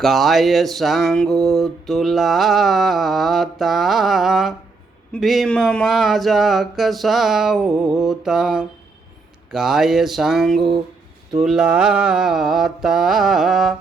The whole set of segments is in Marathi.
काय सांगू तुला आता? भीम माझा कसा होता? काय सांगू तुला आता?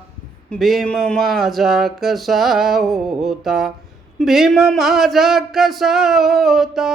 भीम माझा कसा होता? भीम माझा कसा होता?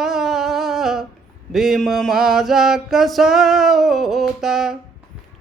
भीम माझा कसा होता?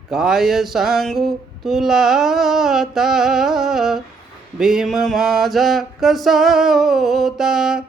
काय सांगू तुला आता भीम माझा कसा होता?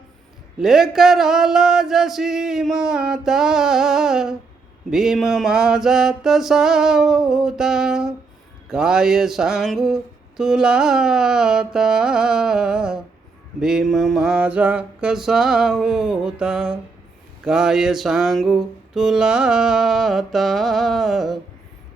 लेकराला जशी माता भीम माझा तसा होता. काय सांगू तुला आता? भीम माझा कसा होता? काय सांगू तुला आता?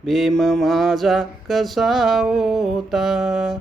भीम माझा कसा होता?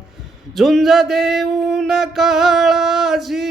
झुंज देऊन काळाशी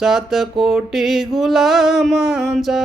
सात कोटी गुलामांचा.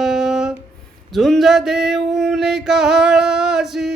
झुंज देऊन काळाशी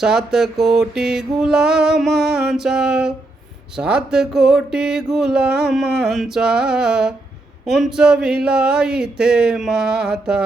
सात कोटी गुलामांचा. सात कोटी गुलामांचा उंच विला इथे माथा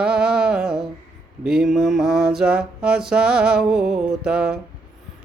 भीम माझा असा होता.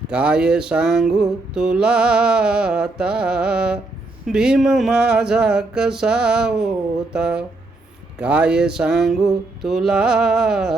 काय सांगू तुला आता? भीम माझा कसा होता? काय सांगू तुला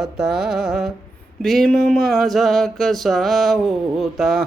आता? भीम माझा कसा होता?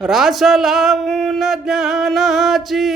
रास लावून ज्ञानाची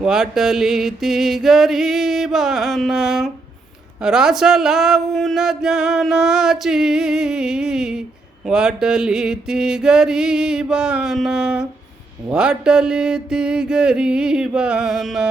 वाटली ती गरीबांना. रास लावून ज्ञानाची वाटली ती गरीबाना वाटली ती गरीबाना.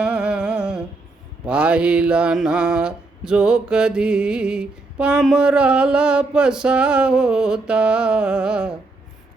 पाहिला ना जो कधी पामराला पसा होता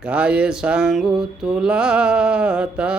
काय सांगू तुला आता?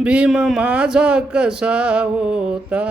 भीम माझा कसा होता?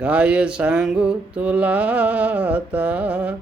काय सांगू तुला आता?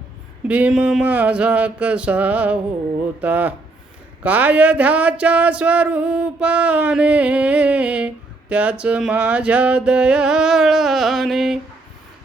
भीम माझा कसा होता? काय ध्याच्या स्वरूपाने त्याच माझ्या दयाळाने?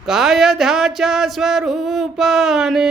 काय ध्याच्या स्वरूपाने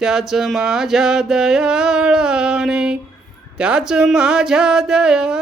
त्याच माझ्या दयाळाने? त्याच माझ्या दयाळाने?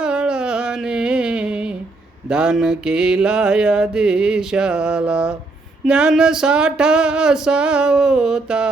दान केला या देशाला ज्ञानसाठा असा होता.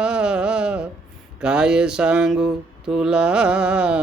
काय सांगू तुला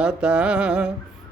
आता?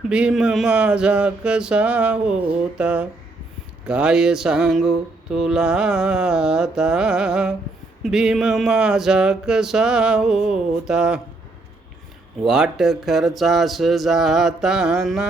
भीम माझा कसा होता? काय सांगू तुला आता? भीम माझा कसा होता? वाट खर्चास जाताना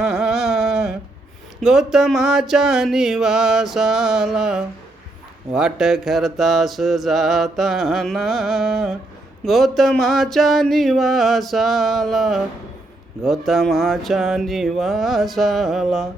गौतमाच्या निवासाला वाट खर्चास जाताना. गौतमाच्या निवासाला गौतमाच्या निवासाला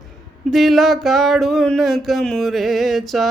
दिला काढून कमुरेचा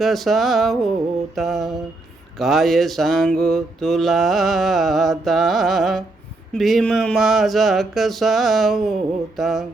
कसा होता? काय सांगू तुला आता? भीम माझा कसा होता?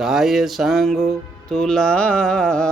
काय सांगू तुला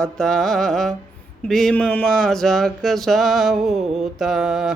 आता? भीम माझा कसा होता?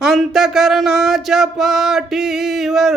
अंतकरणाच्या पाठीवर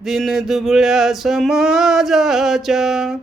दिन दुबळ्या समाजाच्या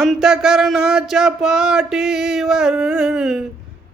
अंतकरणाच्या पाठीवर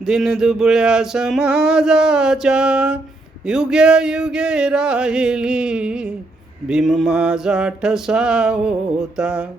दिन दुबळ्या समाजाच्या युगे युगे राहिली. भीम माझा ठसा होता.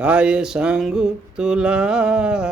काय सांगू तुला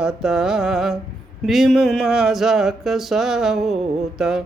आता? भीम माझा कसा होता?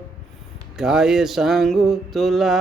काय सांगू तुला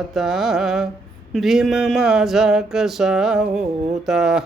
आता? भीम माझा कसा होता?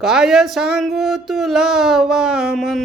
काय सांगू तुला वामन?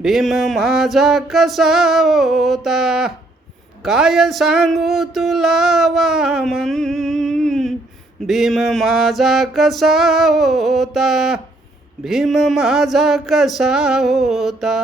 भीम माझा कसा होता? काय सांगू तुला वामन? भीम माझा कसा होता? भीम माझा कसा होता?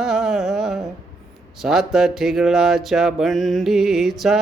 सात ठिगळाच्या बंडीचा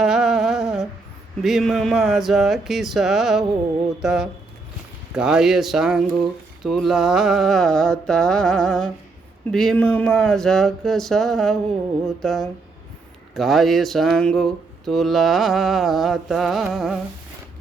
भीम माझा किसा होता. काय सांगू तुला आता? भीम माझा कसा होता? काय सांगू तुला आता?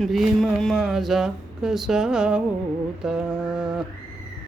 भीम माझा कसा होता?